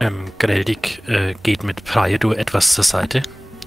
Ähm, Greldig äh, geht mit Praedur etwas zur Seite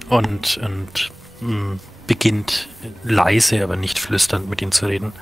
und, und mh, beginnt leise, aber nicht flüsternd mit ihm zu reden.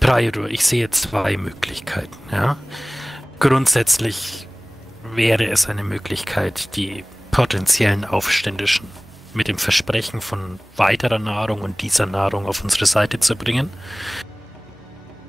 Praedur, ich sehe zwei Möglichkeiten. Ja? Grundsätzlich wäre es eine Möglichkeit, die potenziellen Aufständischen mit dem Versprechen von weiterer Nahrung und dieser Nahrung auf unsere Seite zu bringen.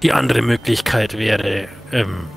Die andere Möglichkeit wäre, ähm,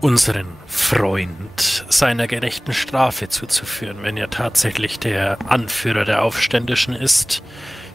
unseren Freund seiner gerechten Strafe zuzuführen. Wenn er tatsächlich der Anführer der Aufständischen ist,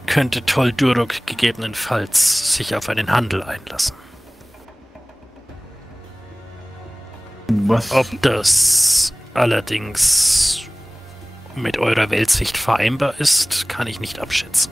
könnte Tolduruk gegebenenfalls sich auf einen Handel einlassen. Was? Ob das allerdings mit eurer Weltsicht vereinbar ist, kann ich nicht abschätzen.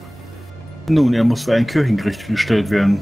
Nun, er muss für ein Kirchengericht gestellt werden.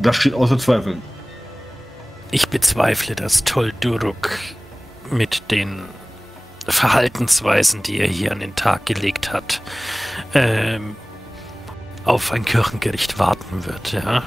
Das steht außer Zweifel. Ich bezweifle, dass Tolduruk mit den Verhaltensweisen, die er hier an den Tag gelegt hat, ähm, auf ein Kirchengericht warten wird. Ja?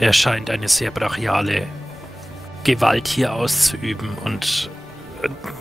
Er scheint eine sehr brachiale Gewalt hier auszuüben und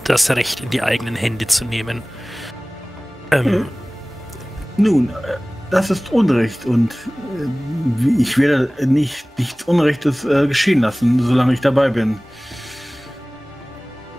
das Recht in die eigenen Hände zu nehmen. Ähm, hm. Nun, das ist Unrecht und äh, ich werde nicht nichts Unrechtes äh, geschehen lassen, solange ich dabei bin.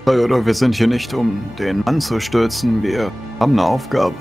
Oder wir sind hier nicht, um den Mann zu stürzen. Wir haben eine Aufgabe.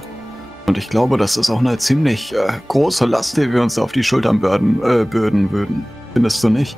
Und ich glaube, das ist auch eine ziemlich äh, große Last, die wir uns auf die Schultern bürden, äh, bürden würden. Findest du nicht?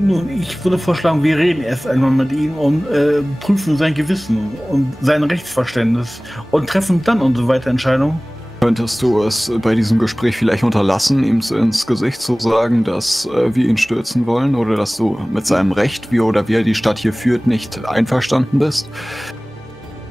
Nun, ich würde vorschlagen, wir reden erst einmal mit ihm und äh, prüfen sein Gewissen und sein Rechtsverständnis und treffen dann unsere weitere Entscheidung. Könntest du es bei diesem Gespräch vielleicht unterlassen, ihm ins Gesicht zu sagen, dass äh, wir ihn stürzen wollen oder dass du mit seinem Recht, wie oder wie er die Stadt hier führt, nicht einverstanden bist?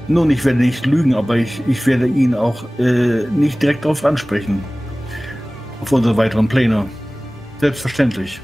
Nun, ich werde nicht lügen, aber ich, ich werde ihn auch äh, nicht direkt darauf ansprechen. Auf unsere weiteren Pläne. Selbstverständlich.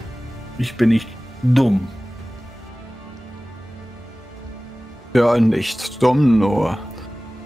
Ich bin nicht dumm. Ja, nicht dumm, nur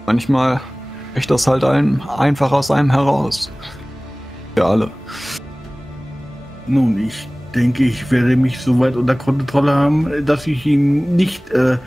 manchmal bricht das halt ein, einfach aus einem heraus. Für alle. Nun, ich denke, ich werde mich so weit unter Kontrolle haben, dass ich ihm nicht äh,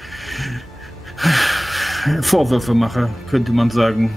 Vorwürfe mache, könnte man sagen.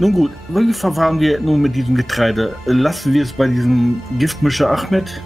Nun gut, wie verfahren wir nun mit diesem Getreide? Lassen wir es bei diesem Giftmischer Ahmed?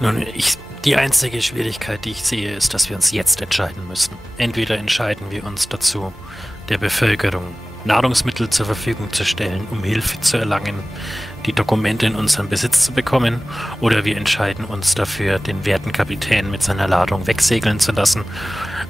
Nun, ich, die einzige Schwierigkeit, die ich sehe, ist, dass wir uns jetzt entscheiden müssen. Entweder entscheiden wir uns dazu, der Bevölkerung Nahrungsmittel zur Verfügung zu stellen, um Hilfe zu erlangen, die Dokumente in unseren Besitz zu bekommen, oder wir entscheiden uns dafür, den werten Kapitän mit seiner Ladung wegsegeln zu lassen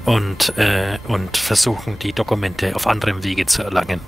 und, äh, und versuchen, die Dokumente auf anderem Wege zu erlangen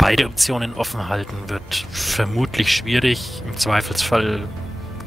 beide Optionen offen halten wird vermutlich schwierig. Im Zweifelsfall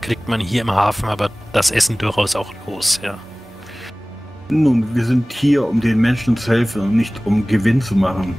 kriegt man hier im Hafen aber das Essen durchaus auch los, ja. Nun, wir sind hier, um den Menschen zu helfen und nicht um Gewinn zu machen.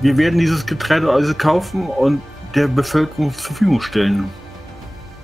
Wir werden dieses Getreide also kaufen und der Bevölkerung zur Verfügung stellen.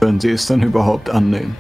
Können Sie es dann überhaupt annehmen?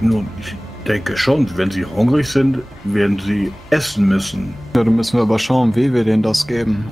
Nun, ich denke schon, wenn sie hungrig sind, werden sie essen müssen. Ja, dann müssen wir aber schauen, wie wir denen das geben.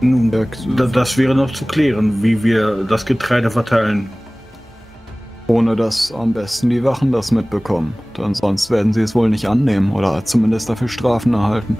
Nun, das wäre noch zu klären, wie wir das Getreide verteilen. Ohne dass am besten die Wachen das mitbekommen. Denn sonst werden sie es wohl nicht annehmen oder zumindest dafür Strafen erhalten.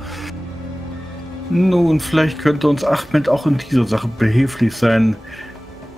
Nun, vielleicht könnte uns Ahmed auch in dieser Sache behilflich sein.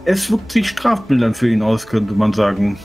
Es wirkt sich strafmildern für ihn aus, könnte man sagen.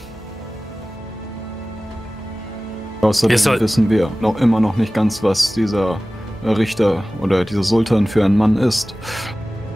Außerdem wir wissen wir noch immer noch nicht ganz, was dieser Richter oder dieser Sultan für ein Mann ist.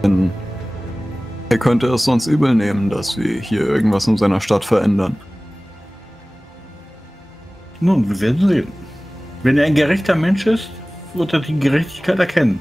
Denn er könnte es sonst übel nehmen, dass wir hier irgendwas in seiner Stadt verändern. Nun, wir werden sehen. Wenn er ein gerechter Mensch ist, wird er die Gerechtigkeit erkennen.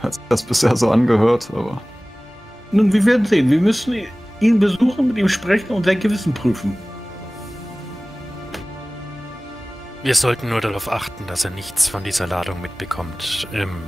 Hat sich das bisher so angehört, aber. Nun, wir werden sehen. Wir müssen ihn besuchen, mit ihm sprechen und sein Gewissen prüfen. Wir sollten nur darauf achten, dass er nichts von dieser Ladung mitbekommt. Ähm,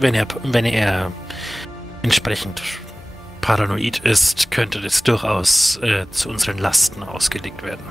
wenn er, wenn er entsprechend paranoid ist, könnte das durchaus äh, zu unseren Lasten ausgelegt werden.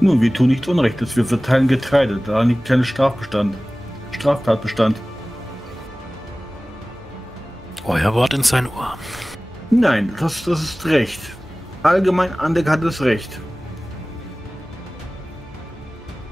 Nun, wir tun nichts Unrechtes. Wir verteilen Getreide. Da liegt kein Strafbestand. Straftatbestand. Euer Wort in sein Ohr. Nein, das, das ist recht. Allgemein Andek hat es recht.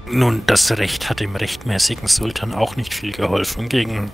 Nun, das Recht hat dem rechtmäßigen Sultan auch nicht viel geholfen gegen,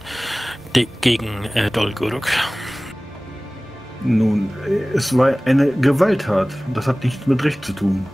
de, gegen äh, Dolguruk. Nun, es war eine Gewalttat. Das hat nichts mit Recht zu tun.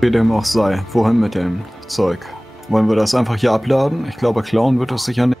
Wie dem auch sei, wohin mit dem Zeug? Wollen wir das einfach hier abladen? Ich glaube, klauen wird es sicher nicht.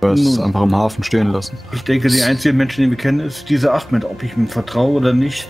Wir es einfach im Hafen stehen lassen. Ich denke, die einzigen Menschen, die wir kennen, ist dieser Ahmed. Ob ich ihm vertraue oder nicht,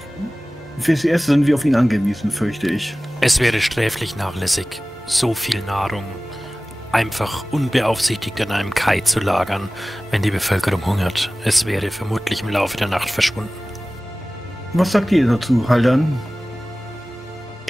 fürs Erste sind wir auf ihn angewiesen, fürchte ich. Es wäre sträflich nachlässig, so viel Nahrung einfach unbeaufsichtigt an einem Kai zu lagern, wenn die Bevölkerung hungert. Es wäre vermutlich im Laufe der Nacht verschwunden. Was sagt ihr dazu, Haldern?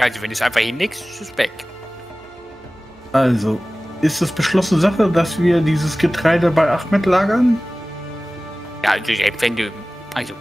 Also, wenn es einfach hinlegst, ist es weg. Also, ist es beschlossene Sache, dass wir dieses Getreide bei Ahmed lagern? Ja, also selbst wenn du, also,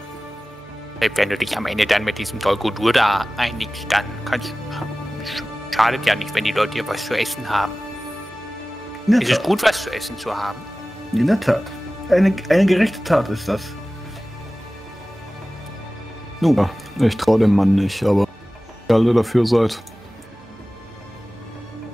selbst wenn du dich am Ende dann mit diesem Dolgodur da einigst, dann kannst schadet ja nicht, wenn die Leute hier was zu essen haben. Ist es gut, was zu essen zu haben? In der Tat. Eine, eine gerechte Tat ist das. Nun. Ja, ich traue dem Mann nicht, aber ihr alle dafür seid.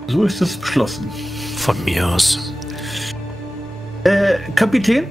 So ist es beschlossen. Von mir aus. Äh, Kapitän?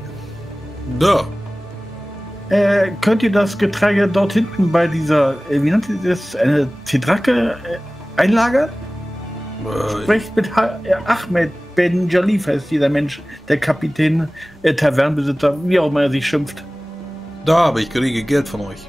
Da. Äh, könnt ihr das Getreide dort hinten bei dieser, äh, wie nennt ihr das, eine Tedrake äh, einlagern? Äh, Sprecht mit ha äh, Ahmed Ben Jalif heißt dieser Mensch, der Kapitän, äh, Tavernenbesitzer, wie auch immer er sich schimpft. Da, aber ich kriege Geld von euch.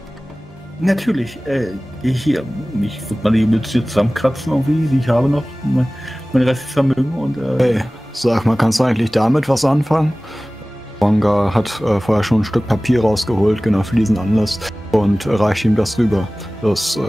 Natürlich, äh, hier, ich würde mal die Mütze zusammenkratzen irgendwie, die ich habe noch, mein, mein restliches Vermögen und äh, Hey, sag mal, kannst du eigentlich damit was anfangen? Ronga hat äh, vorher schon ein Stück Papier rausgeholt, genau für diesen Anlass, und reicht ihm das rüber. Das äh,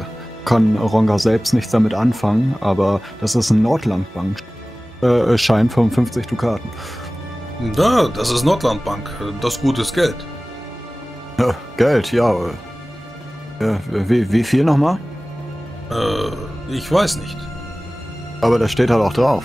kann Ronga selbst nichts damit anfangen, aber das ist ein Nordlandbank. Äh, Schein von 50 Dukaten. Da, das ist Nordlandbank. Das gutes Geld. Ja, Geld, ja. ja wie, wie viel nochmal? Äh, ich weiß nicht. Aber das steht halt auch drauf.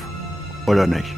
Oder nicht?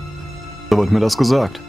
So wird mir das gesagt.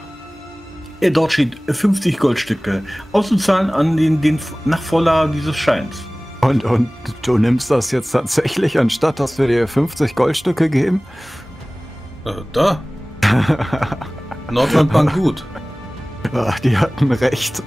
Ja, dort steht 50 Goldstücke. Auszuzahlen an den, den Nachfolger dieses Scheins. Und, und du nimmst das jetzt tatsächlich, anstatt dass wir dir 50 Goldstücke geben? Äh, da. Nordlandbank gut. Ach, die hatten recht.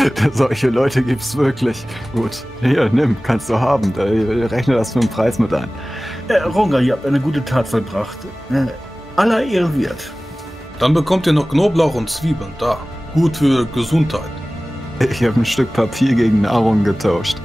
Solche Leute gibt's wirklich. Gut. Hier, nimm, kannst du haben. Da, rechne das für den Preis mit ein. Äh, Ronga, ihr habt eine gute Tat vollbracht. Äh, aller Ehren wert. Dann bekommt ihr noch Knoblauch und Zwiebeln. Da. Gut für Gesundheit. Ich habe ein Stück Papier gegen Nahrung getauscht.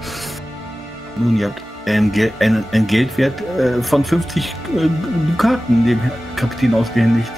Nun, ihr habt ein, Gel ein, ein Geldwert äh, von 50 äh, Dukaten dem Kapitän ausgehändigt.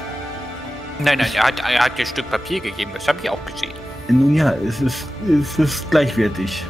Nein, nein, er hat, er hat dir ein Stück Papier gegeben, das habe ich auch gesehen. Nun ja, es ist, es ist gleichwertig.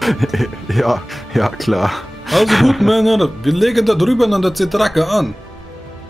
ja, ja, klar. Also gut, Männer, wir legen da drüben an der Zitrake an.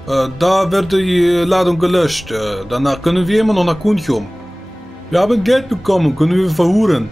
Äh, da wird die Ladung gelöscht. Äh, danach können wir immer noch nach Kunchum. Wir haben Geld bekommen, können wir verhuren.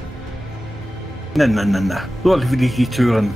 Nein, nein, nein, nein. So will ich nicht hören.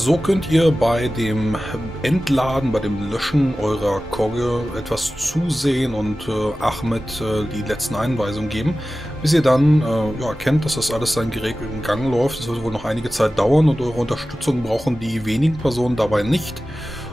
So könnt ihr bei dem Entladen, bei dem Löschen eurer Kogge etwas zusehen und äh, Ahmed äh, die letzten Einweisungen geben, bis ihr dann äh, ja, erkennt, dass das alles seinen geregelten Gang läuft. Es wird wohl noch einige Zeit dauern und eure Unterstützung brauchen die wenigen Personen dabei nicht.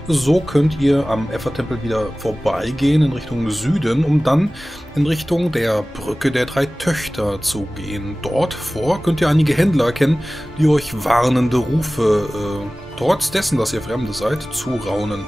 So könnt ihr am Effertempel wieder vorbeigehen in Richtung Süden, um dann in Richtung der Brücke der drei Töchter zu gehen. Dort vor könnt ihr einige Händler erkennen, die euch warnende Rufe, äh, trotz dessen, dass ihr Fremde seid, zuraunen.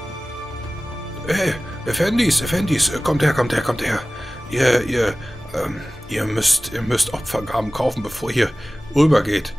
Hey, Effendis, Effendis, kommt her, kommt her, kommt her. Ihr, ihr, ähm, ihr müsst, ihr müsst Opfergaben kaufen, bevor ihr rübergeht.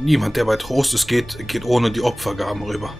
Niemand, der bei Trost ist, geht, geht ohne die Opfergaben rüber.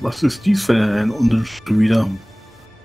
Was ist dies für ein Unsicht wieder?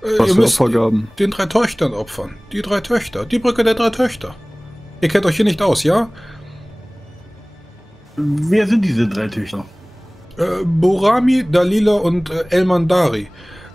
Äh, Was ihr müsst Opfergaben? den drei Töchtern opfern. Die drei Töchter. Die Brücke der drei Töchter. Ihr kennt euch hier nicht aus, ja? Wer sind diese drei Töchter? Äh, Borami, Dalila und äh, Elmandari.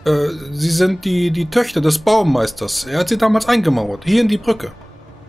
Äh, sie sind die, die Töchter des Baumeisters. Er hat sie damals eingemauert. Hier in die Brücke.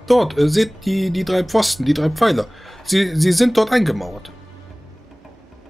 Dort, äh, seht die, die drei Pfosten, die drei Pfeiler. Sie, sie sind dort eingemauert.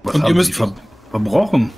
Was und ihr müsst ver verbrochen.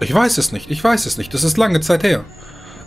Ich weiß es nicht, ich weiß es nicht. Das ist lange Zeit her.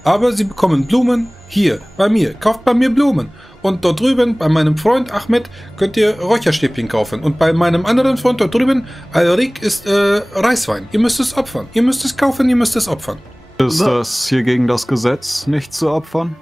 Aber Sie bekommen Blumen hier, bei mir. Kauft bei mir Blumen. Und dort drüben, bei meinem Freund Ahmed, könnt ihr Räucherstäbchen kaufen. Und bei meinem anderen Freund dort drüben, Alrik, ist äh, Reiswein. Ihr müsst es opfern. Ihr müsst es kaufen, ihr müsst es opfern. Ist das hier gegen das Gesetz, nicht zu opfern?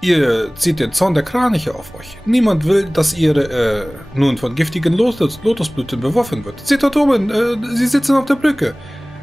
Ihr zieht den Zorn der Kraniche auf euch. Niemand will, dass ihr äh, nun von giftigen Lotus Lotusblüten beworfen wird. Seht dort oben, äh, sie sitzen auf der Brücke.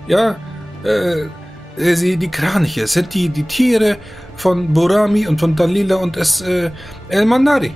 Ja, äh, sie, die Kraniche sind die, die Tiere von Burami und von Dalila und es, äh, El Mandari.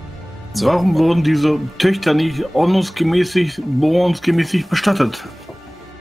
So. Warum wurden diese Töchter nicht ordnungsgemäßig, ordnungsgemäßig bestattet?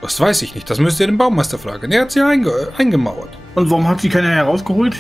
Das weiß ich nicht. Das müsst ihr den Baumeister fragen. Er hat sie einge eingemauert. Und warum hat sie keiner herausgeholt?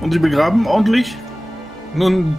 Und sie begraben ordentlich? Nun,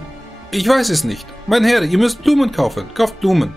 ich weiß es nicht. Mein Herr, ihr müsst Blumen kaufen. Kauft Blumen.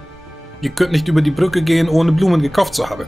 Ihr könnt nicht über die Brücke gehen, ohne Blumen gekauft zu haben.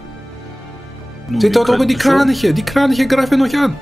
Nun, Seht dort oben die Kraniche. Schon. Die Kraniche greifen euch an.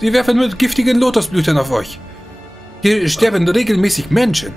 Sie werfen mit giftigen Lotusblüten auf euch. Hier sterben regelmäßig Menschen.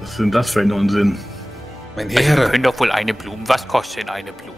Was ist denn das für ein Unsinn? Mein Herr. Also, wir können doch wohl eine Blume. Was kostet denn eine Blume?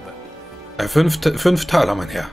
Fünf, fünf Taler, mein Herr.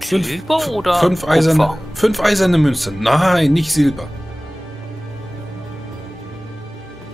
Silber fünf, oder fünf eiserne, fünf eiserne Münzen. Nein, nicht Silber.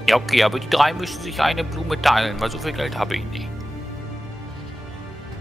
Ja, okay, aber die drei müssen sich eine Blume teilen, weil so viel Geld habe ich nicht.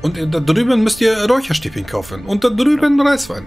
Und da drüben müsst ihr Räucherstäbchen kaufen. Und da drüben Reiswein.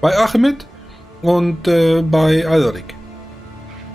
Bei Ahmed und äh, bei Alrik.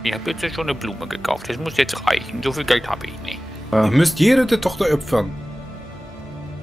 Ich habe jetzt schon eine Blume gekauft. Das muss jetzt reichen. So viel Geld habe ich nicht. Ja. Ihr müsst jede der Tochter opfern.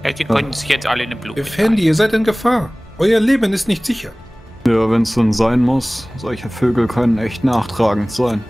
Ja, die können sich jetzt alle eine Blume Effendi, ihr seid in Gefahr. Euer Leben ist nicht sicher. Ja, wenn es dann sein muss. Solche Vögel können echt nachtragend sein.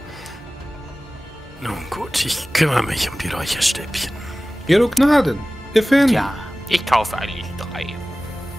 Nun gut, ich kümmere mich um die Räucherstäbchen. Ihre Gnaden, Effendi. Ja, ich kaufe eigentlich drei.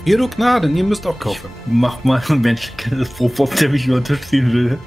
Ihre Gnaden, ihr müsst auch kaufen. Ich mach mal ein Mensch, das Profop, der mich über den Tisch ziehen will.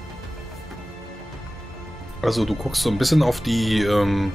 Also du guckst so ein bisschen auf die ähm,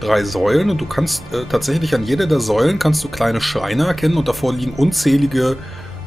drei Säulen und du kannst äh, tatsächlich an jeder der Säulen kannst du kleine Schreine erkennen und davor liegen unzählige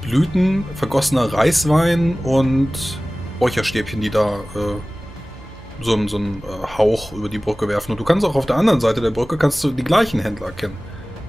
Blüten, vergossener Reiswein und Räucherstäbchen, die da äh, so einen, so einen äh, Hauch über die Brücke werfen. Und du kannst auch auf der anderen Seite der Brücke kannst du die gleichen Händler erkennen.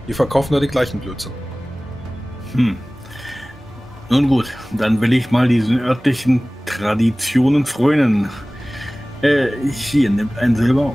Die verkaufen da die gleichen Blödsinn. Hm. Nun gut, dann will ich mal diesen örtlichen Traditionen frönen. Äh, hier, nimmt ein Silber.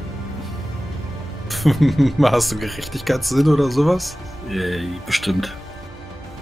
Hast du Gerechtigkeitssinn oder sowas? Äh, bestimmt.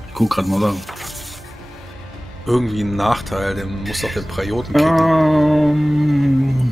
Ich guck gerade mal da. Irgendwie ein Nachteil, den muss doch der Prioten kicken. Ähm,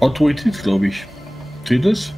Autorität, glaube ich. Steht das?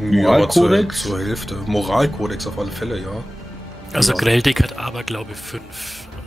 Moralkodex? Zur, zur, Hälfte. Moralkodex auf alle Fälle, ja. Also ja. Greldig hat aber, glaube ich, 5.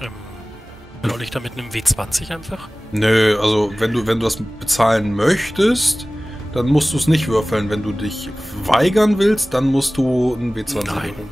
Ähm, Roll ich da mit einem W20 einfach? Nö, also wenn du, wenn du das bezahlen möchtest, dann musst du es nicht würfeln. Wenn du dich weigern willst, dann musst du einen W20 Nein. würfeln.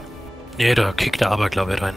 Nee, da kickt der Aberglaube rein.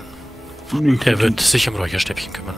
Ich der wird sich um Räucherstäbchen kümmern.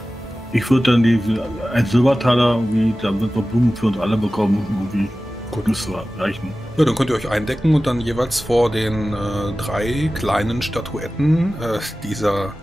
Ich würde dann die, ein Silbertaler, irgendwie, damit wir Blumen für uns alle bekommen. Irgendwie Gut. müsste reichen. Ja, dann könnt ihr euch eindecken und dann jeweils vor den äh, drei kleinen Statuetten äh, dieser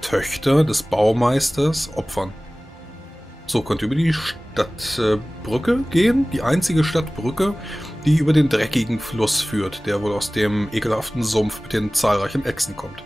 Töchter des Baumeisters opfern. So, könnt ihr über die Stadtbrücke äh, gehen. Die einzige Stadtbrücke, die über den dreckigen Fluss führt, der wohl aus dem ekelhaften Sumpf mit den zahlreichen Echsen kommt.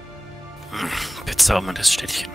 Bezauberndes Städtchen.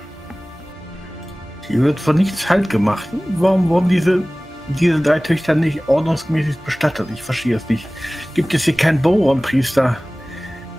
Hier wird von nichts halt gemacht. Warum wurden diese, diese drei Töchter nicht ordnungsmäßig bestattet? Ich verstehe es nicht. Gibt es hier keinen Bauernpriester,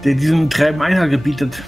der diesem Treiben Einhalt gebietet?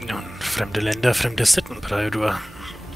Nun, fremde Länder, fremde Sitten, Praidur.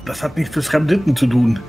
Das hat nichts mit Fremditten zu tun.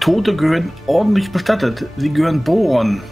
Tote gehören ordentlich bestattet. Sie gehören Bohrern.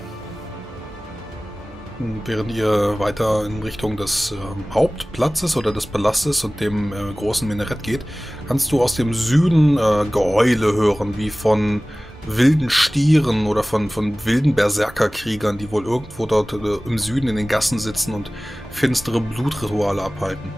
Während ihr weiter in Richtung des äh, Hauptplatzes oder des Palastes und dem äh, großen Minarett geht, kannst du aus dem Süden äh, Geheule hören, wie von wilden Stieren oder von, von wilden Berserkerkriegern, die wohl irgendwo dort äh, im Süden in den Gassen sitzen und finstere Blutrituale abhalten.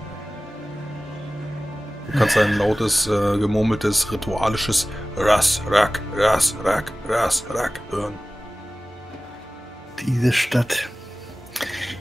Du kannst ein lautes, äh, gemurmeltes, ritualisches Ras, Rak, Ras, Rak, Ras, Rak hören. Diese Stadt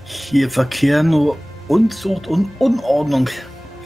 hier verkehren nur Unzucht und Unordnung.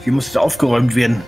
Hier musste aufgeräumt werden.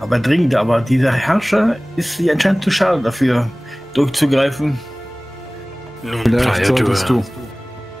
Aber dringend, aber dieser Herrscher ist sich anscheinend zu schade dafür, durchzugreifen. Nun, Vielleicht solltest du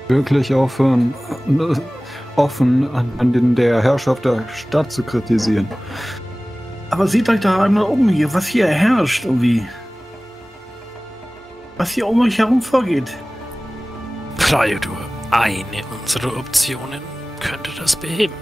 wirklich aufhören, offen an, an den, der Herrschaft der Stadt zu kritisieren. Aber seht euch da einmal um hier, was hier herrscht, irgendwie. Was hier um euch herum vorgeht. Pleiadur, eine unserer Optionen könnte das beheben.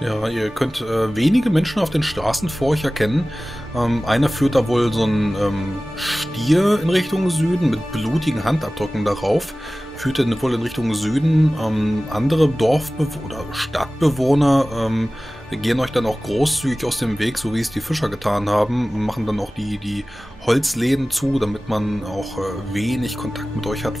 Ja, ihr könnt äh, wenige Menschen auf den Straßen vor euch erkennen. Ähm, einer führt da wohl so einen ähm, Stier in Richtung Süden mit blutigen Handabdrücken darauf. Führt er wohl in Richtung Süden. Ähm, andere Dorfbewohner oder Stadtbewohner ähm, gehen euch dann auch großzügig aus dem Weg, so wie es die Fischer getan haben. Machen dann auch die, die Holzläden zu, damit man auch äh, wenig Kontakt mit euch hat,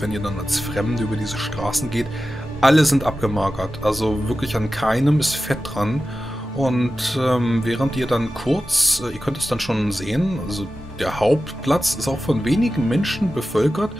wenn ihr dann als Fremde über diese Straßen geht. Alle sind abgemagert, also wirklich an keinem ist Fett dran. Und ähm, während ihr dann kurz, äh, ihr könnt es dann schon sehen, also der Hauptplatz ist auch von wenigen Menschen bevölkert,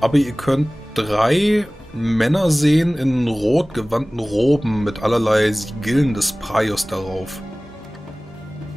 aber ihr könnt drei Männer sehen in rot gewandten Roben mit allerlei Sigillen des Praios darauf.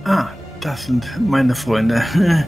Ah, das sind meine Freunde.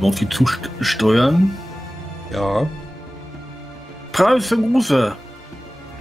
Auf die zusteuern? Ja. Preis für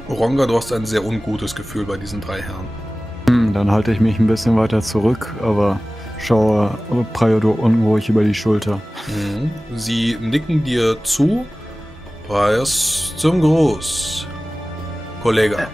Gruße. Ronga, du hast ein sehr ungutes Gefühl bei diesen drei Herren. Hm, dann halte ich mich ein bisschen weiter zurück, aber schaue Praiodor unruhig über die Schulter. Mhm. Sie nicken dir zu. Preis zum Gruß. Kollege.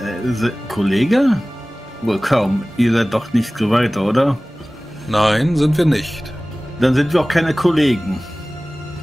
Äh, äh, Kollege? Wohl kaum. Ihr seid doch nicht so weiter, oder? Nein, sind wir nicht. Dann sind wir auch keine Kollegen.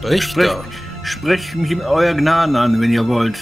Richter. Sprecht, sprecht mich mit euer Gnaden an, wenn ihr wollt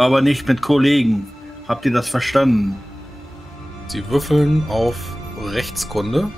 aber nicht mit Kollegen. Habt ihr das verstanden? Sie würfeln auf Rechtskunde,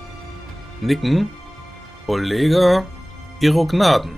nicken, Kollege, Ihre Gnaden.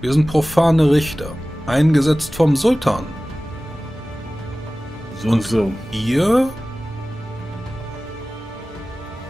Wir sind profane Richter, eingesetzt vom Sultan. So und so. Ihr?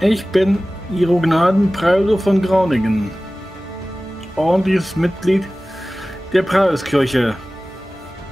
Ich bin Ihre Gnaden Praudo von Grauningen. Ordentliches Mitglied der Prauskirche.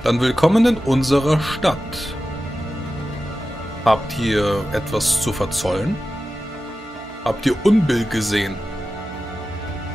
Dann willkommen in unserer Stadt. Habt ihr etwas zu verzollen? Habt ihr Unbill gesehen?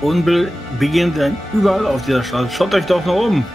Unbill beginnt dann überall auf dieser Straße. Schaut euch doch noch um.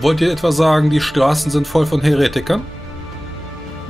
Wollt ihr etwa sagen, die Straßen sind voll von Heretikern?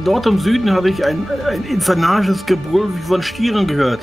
Dort im Süden habe ich ein, ein infernalisches Gebrüll wie von Stieren gehört.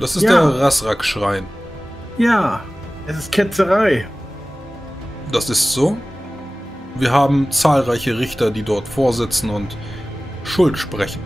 Das ist ja. der Rasrak-Schrein. Ja, es ist Ketzerei. Das ist so. Wir haben zahlreiche Richter, die dort vorsitzen und Schuld sprechen.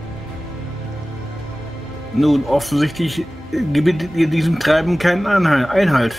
Nun, offensichtlich gebietet ihr diesem Treiben keinen Einhalt.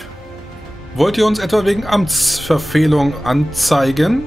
Wollt ihr uns etwa wegen Amtsverfehlung anzeigen?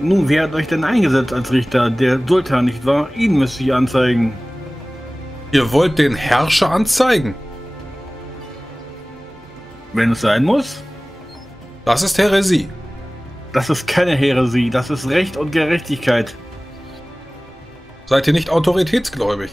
Nun, wer hat euch denn eingesetzt als Richter? Der Sultan, nicht wahr? Ihn müsste ich anzeigen. Ihr wollt den Herrscher anzeigen? Wenn es sein muss. Das ist Häresie. Das ist keine Häresie, das ist Recht und Gerechtigkeit. Seid ihr nicht autoritätsgläubig?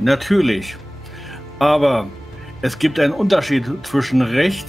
Natürlich. Aber es gibt einen Unterschied zwischen Recht,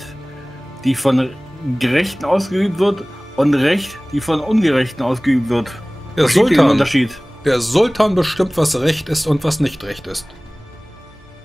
die von Gerechten ausgeübt wird, und Recht, die von Ungerechten ausgeübt wird. Der Sultan, Unterschied? der Sultan bestimmt, was Recht ist und was nicht Recht ist.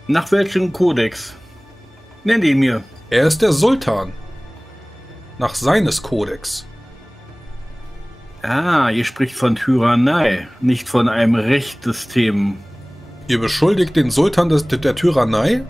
Nach welchem Kodex? Nennt ihn mir. Er ist der Sultan nach seines Kodex. Ah, ihr spricht von Tyrannei, nicht von einem Rechtssystem. Ihr beschuldigt den Sultan des, der Tyrannei?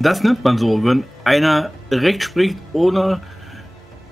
Das nennt man so, wenn einer Recht spricht, ohne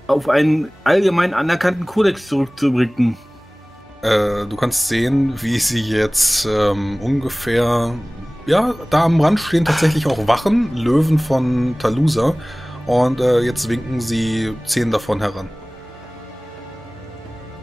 auf einen allgemein anerkannten Kodex zurückzublicken. Äh, du kannst sehen, wie sie jetzt ähm, ungefähr. Ja, da am Rand stehen tatsächlich auch Wachen, Löwen von Talusa. Und äh, jetzt winken sie zehn davon heran.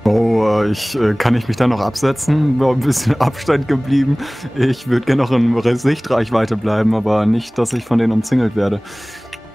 Oh, äh, ich, äh, kann ich mich da noch absetzen? War ein bisschen Abstand geblieben. Ich würde gerne noch in Sichtreichweite bleiben, aber nicht, dass ich von denen umzingelt werde.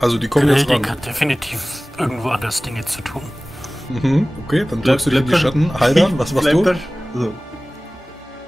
Also die kommen jetzt ran. hat definitiv irgendwo anders Dinge zu tun. Mhm, okay, dann drückst du dich in die Schatten. Halder, was machst du? So.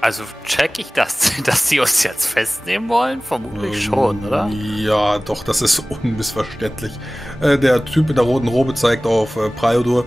Also check ich das, dass sie uns jetzt festnehmen wollen? Vermutlich ähm, schon, oder? Ja, doch, das ist unmissverständlich. Äh, der Typ in der roten Robe zeigt auf äh, Priodur.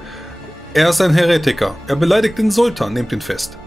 Er ist ein Heretiker. Er beleidigt den Sultan. Nehmt ihn fest.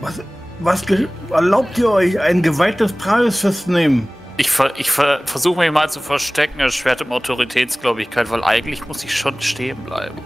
Was, was erlaubt ihr euch, ein geweihtes Preis festzunehmen? Ich, ver, ich ver, versuche mich mal zu verstecken, erschwert um Autoritätsgläubigkeit, weil eigentlich muss ich schon stehen bleiben.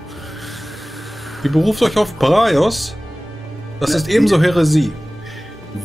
Ihr beruft euch auf Praios? Das ist ebenso Heresie.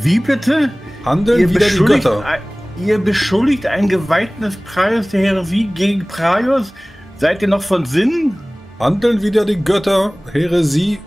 Wie bitte? Handeln Ihr wieder die Götter. ein- ihr beschuldigt einen Geweihten des Praios der Heresie gegen Praios? Seid ihr noch von Sinn? Handeln wieder die Götter. Heresie.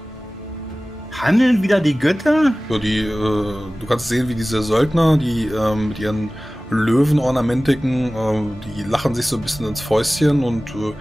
Handeln wieder die Götter? So, die, äh, du kannst sehen, wie diese Söldner, die ähm, mit ihren Löwenornamentiken, äh, die lachen sich so ein bisschen ins Fäustchen und äh,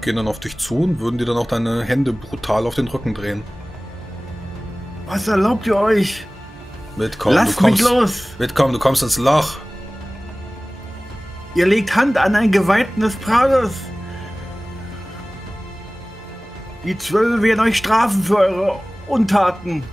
gehen dann auf dich zu und würden dir dann auch deine Hände brutal auf den Rücken drehen. Was erlaubt ihr euch? Mitkommen, Lasst du kommst, mich los! Mitkommen, du kommst ins Loch. Ihr legt Hand an einen Geweihten des Praios! Die Zwölfe werden euch strafen für eure Untaten!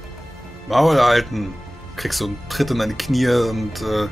Maul halten. Kriegst so einen Tritt in deine Knie und äh,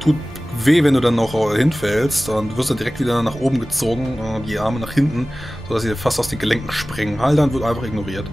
tut weh, wenn du dann noch hinfällst und wirst dann direkt wieder nach oben gezogen, äh, die Arme nach hinten, sodass sie fast aus den Gelenken springen. Haldern wird einfach ignoriert.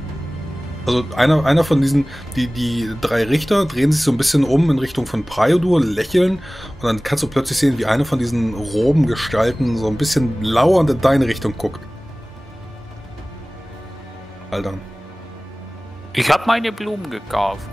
Also einer, einer von diesen, die, die drei Richter drehen sich so ein bisschen um in Richtung von Priodur, lächeln und dann kannst du plötzlich sehen, wie eine von diesen roben Gestalten so ein bisschen lauernd in deine Richtung guckt. Haldern. Ich habe meine Blumen gekauft.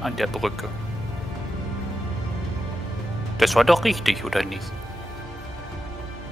An der Brücke. Das war doch richtig, oder nicht?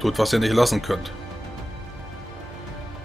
Tut, was ihr nicht lassen könnt.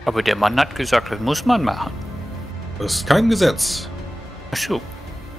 Aber der Mann hat gesagt, das muss man machen. Das ist kein Gesetz. Ach so.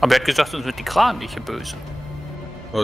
Aber er hat gesagt, sonst sind die Kraniche böse.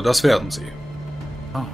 Das werden sie. Ah.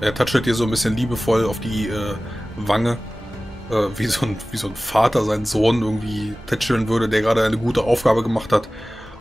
Er touchelt dir so ein bisschen liebevoll auf die äh, Wange, äh, wie, so ein, wie so ein Vater seinen Sohn irgendwie tätscheln würde, der gerade eine gute Aufgabe gemacht hat.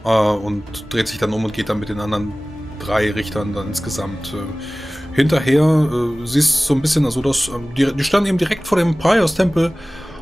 Äh, und dreht sich dann um und geht dann mit den anderen drei Richtern dann insgesamt äh, hinterher. Äh, siehst so ein bisschen, also das, ähm, die, die standen eben direkt vor dem Priors-Tempel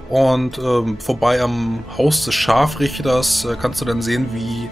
und ähm, vorbei am Haus des Scharfrichters äh, kannst du dann sehen, wie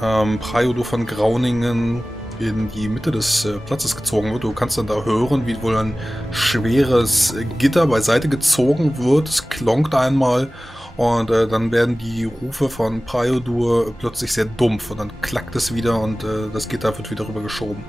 ähm, Priodo von Grauningen in die Mitte des äh, Platzes gezogen wird. Du kannst dann da hören, wie wohl ein schweres Gitter beiseite gezogen wird. Es klonkt einmal und äh, dann werden die Rufe von Priodur plötzlich sehr dumpf und dann klackt es wieder und äh, das Gitter wird wieder rüber geschoben.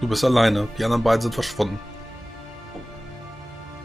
Du bist alleine, die anderen beiden sind verschwunden.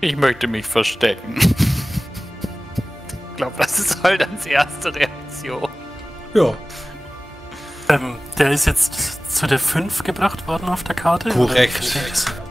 Ich möchte mich verstecken. ich glaube, das ist halt als erste Reaktion. Ja, Ähm, der ist jetzt zu der 5 gebracht worden auf der Karte? Korrekt.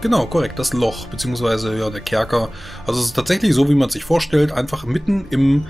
Genau, korrekt. Das Loch, beziehungsweise ja, der Kerker. Also es ist tatsächlich so, wie man sich vorstellt, einfach mitten im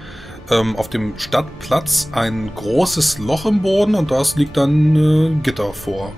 ähm, auf dem Stadtplatz ein großes Loch im Boden und das liegt dann äh, Gitter vor.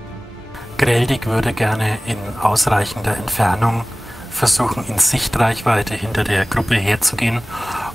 Greldig würde gerne in ausreichender Entfernung versuchen, in Sichtreichweite hinter der Gruppe herzugehen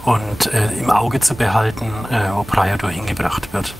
und äh, im Auge zu behalten, äh, wo Priador hingebracht wird.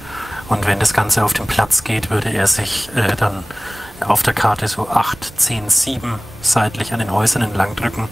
Und wenn das Ganze auf den Platz geht, würde er sich äh, dann auf der Karte so 8, 10, 7 seitlich an den Häusern entlang drücken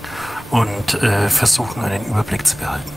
und äh, versuchen, einen Überblick zu behalten.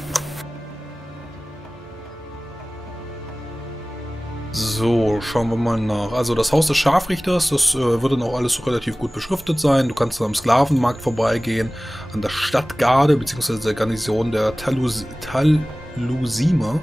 So, schauen wir mal nach. Also das Haus des Scharfrichters, das äh, wird dann auch alles relativ gut beschriftet sein. Du kannst am Sklavenmarkt vorbeigehen, an der Stadtgarde bzw. der Garnison der Talus Talusima.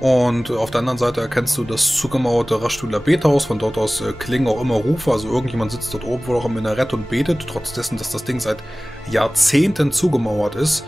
Und auf der anderen Seite erkennst du das zugemauerte Raschtuler Bethaus. Von dort aus äh, klingen auch immer Rufe. Also irgendjemand sitzt dort oben wohl auch im Minarett und betet, trotz dessen, dass das Ding seit Jahrzehnten zugemauert ist.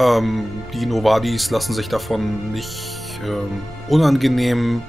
Ähm, die Novadis lassen sich davon nicht ähm, unangenehm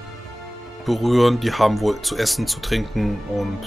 berühren. Die haben wohl zu essen, zu trinken und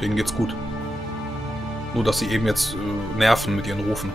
denen geht's gut. Nur, dass sie eben jetzt äh, nerven mit ihren Rufen.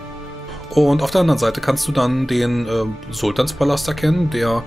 Und auf der anderen Seite kannst du dann den äh, Sultanspalast erkennen, der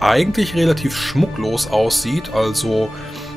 eigentlich relativ schmucklos aussieht. Also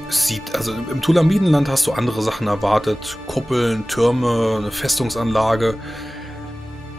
sieht, also im- Tulamidenland hast du andere Sachen erwartet. Kuppeln, Türme, eine Festungsanlage.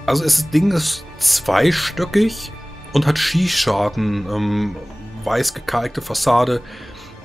Also das Ding ist zweistöckig und hat Schießscharten, ähm, weiß gekalkte Fassade.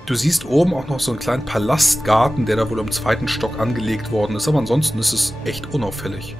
Du siehst oben auch noch so einen kleinen Palastgarten, der da wohl im zweiten Stock angelegt worden ist. Aber ansonsten ist es echt unauffällig.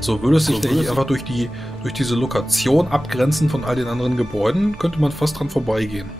So würde es sich So denke würde ich, es einfach durch, die, durch diese Lokation abgrenzen von all den anderen Gebäuden, könnte man fast dran vorbeigehen.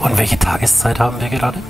Und welche Tageszeit haben wir gerade?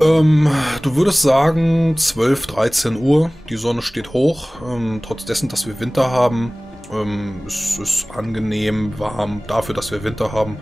Ähm, du würdest sagen 12, 13 Uhr. Die Sonne steht hoch. Ähm, trotz dessen, dass wir Winter haben. Ähm, es ist angenehm warm dafür, dass wir Winter haben.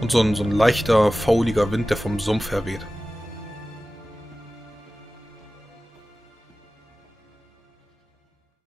Und so ein, so ein leichter, fauliger Wind, der vom Sumpf her weht.